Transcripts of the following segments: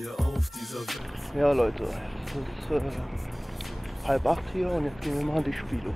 hier auf dieser Welt. Ja Leute, es ist äh, halb acht hier und jetzt gehen wir mal an die Spiele.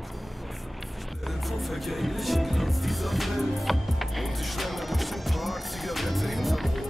Vom vergänglichen Glanz dieser Welt. Und sie schlendern durch den Park, Zigarette hinterm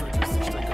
der iPod-Tracklist. Ich denke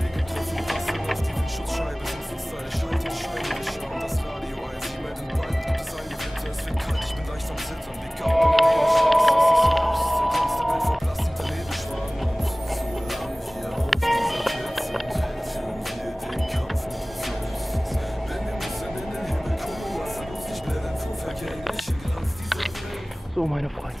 So meine Freunde.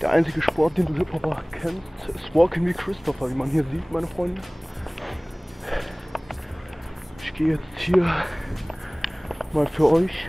Der einzige Sport, den du Hip-Hopper kennst, ist Walking wie Christopher, wie man hier sieht, meine Freunde. Ich gehe jetzt hier mal für euch,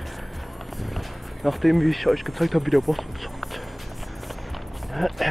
nachdem wie ich euch gezeigt habe, wie der Boss zockt,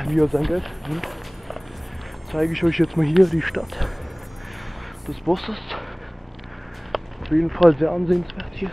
wie er sein Geld zeige ich euch jetzt mal hier die Stadt des Bosses. Auf jeden Fall sehr ansehenswert hier.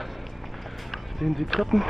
Sehen Sie Treppen.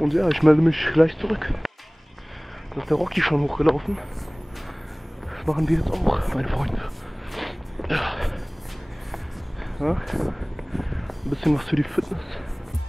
Und ja, ich melde mich gleich zurück. Da ist der Rocky schon hochgelaufen. Das machen die jetzt auch, meine Freunde. Ja. Ja. Ein bisschen was für die Fitness.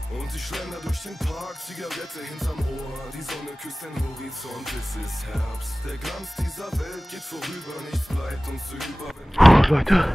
Und sie schlendern durch den Park, Zigarette hinterm Ohr. Die Sonne küsst den Horizont, es ist Herbst. Der Glanz dieser Welt geht vorüber, nichts bleibt uns über. Wenn Puh, Leute,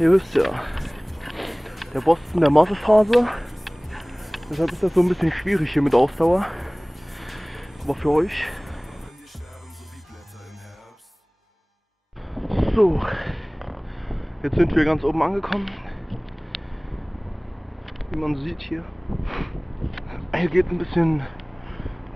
ihr wisst ja, der Boss ist in der Massephase. Deshalb ist das so ein bisschen schwierig hier mit Ausdauer. Aber für euch. so jetzt sind wir ganz oben angekommen. Wie man sieht hier. Hier geht ein bisschen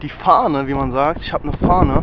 die Fahne, wie man sagt. Ich habe eine Fahne.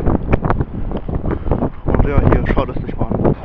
Und ja, hier, schaut es euch mal an.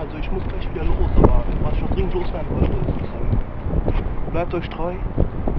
Also ich muss gleich wieder los, aber was ich noch dringend loswerden wollte, ist, äh, bleibt euch treu.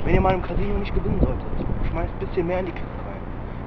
Wenn ihr mal im Casino nicht gewinnen solltet, schmeißt ein bisschen mehr in die Kiste rein.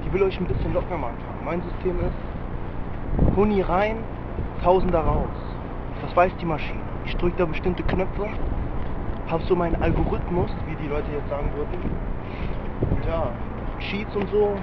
Die will euch ein bisschen locker Anfang. Mein System ist, Huni rein, Tausender raus. Das weiß die Maschine. Ich drücke da bestimmte Knöpfe, habe so meinen Algorithmus, wie die Leute jetzt sagen würden. Und ja, Cheats und so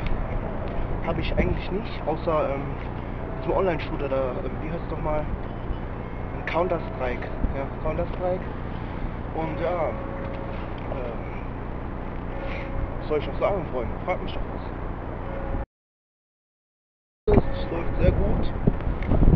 habe ich eigentlich nicht, außer ähm, diesem Online-Shooter da, ähm, wie heißt es doch mal? Ein Counter-Strike. Ja, Counter-Strike. Und ja, was soll ich noch sagen, Freunde? Fragt mich doch was. Es läuft sehr gut.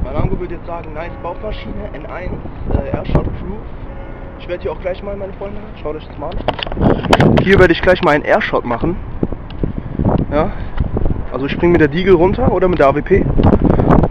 Mein Ango würde jetzt sagen, nice Bauchmaschine, N1, äh, Airshot Proof. Ich werde hier auch gleich mal, meine Freunde, schaut euch das mal an. Hier werde ich gleich mal einen Airshot machen. Ja. Also ich springe mit der Deagle runter oder mit der AWP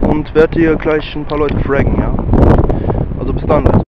und werde hier gleich ein paar Leute fraggen, ja. Also bis dann, Leute.